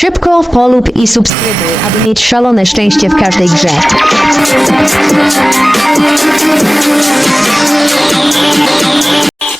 Szybko polub i subskrybuj, aby mieć szalone szczęście w każdej grze.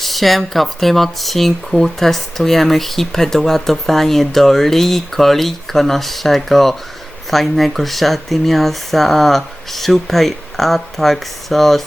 Siemka, w tym odcinku testujemy hiperdoładowanie do Liko, Liko naszego fajnego żadymiasa Super Attack Sos,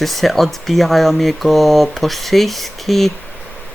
że się odbijają jego poszyśki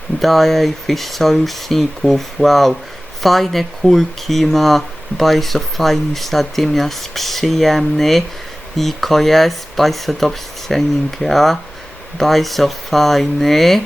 dalej tych sojuszników, wow, fajne kulki ma, bardzo fajny żadymias, przyjemny, Liko jest, bardzo dobrze się nim gra bardzo fajny.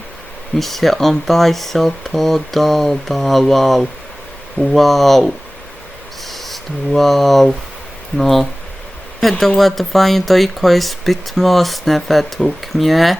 Mi się on bardzo podoba. Wow. Wow. Wow. No. Doładowanie do IKO jest zbyt mocne według mnie.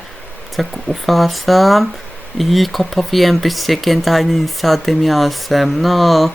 Tak uważam. I IKO powinien być legendarnym zadymiasem. No.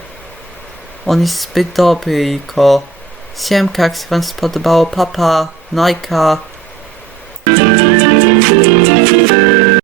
On jest zbyt dobry IKO. Siemka, jak się wam spodobało, papa, Najka.